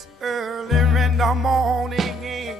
It's early in the morning,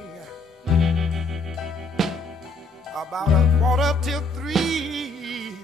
about a quarter till three.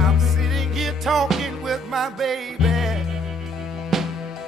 I'm sitting here talking with my baby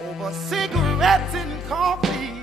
over cigarettes and coffee.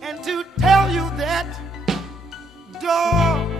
And to tell you that, dog,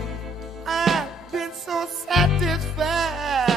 I've been so satisfied.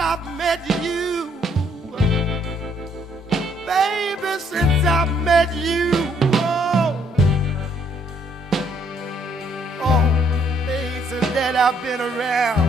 I've met you, baby, since I've met you, oh, oh, places that I've been around,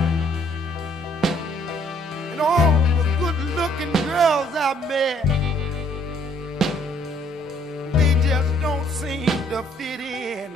and all the good-looking girls I've met, they just don't seem to fit in.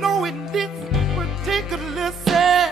No, in this particular set,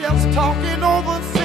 just talking over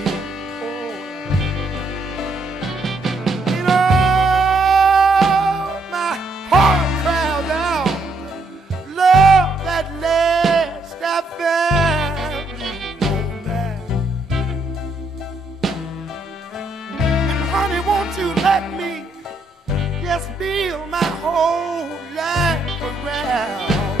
whole life around?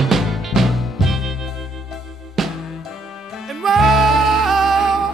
And well,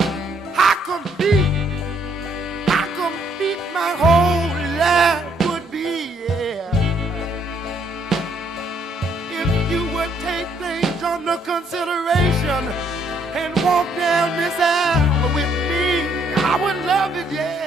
I compete, I compete my whole life would be, yeah. If you would take things under consideration and walk down this aisle with me, I would love it, yeah.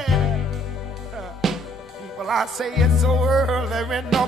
Well, I say it's so early in the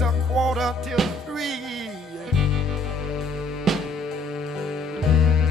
it's a quarter till three.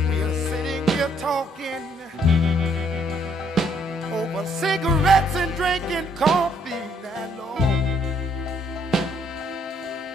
We're sitting here talking over cigarettes and drinking coffee, that Lord.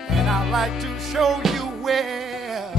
And I'd like to show you where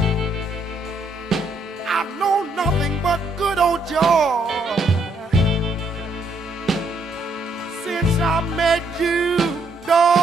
I know nothing but good old joy since I met you, darling.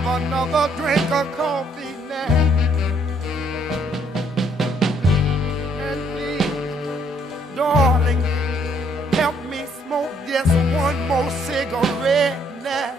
Have another drink of coffee now. And please, darling, help me smoke just one more cigarette now.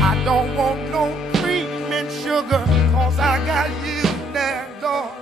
I don't want no cream and sugar, cause I got you now, dog.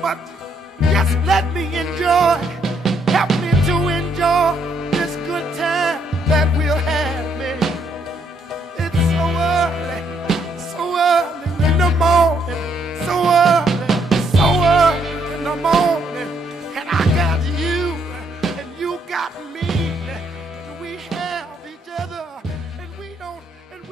But just let me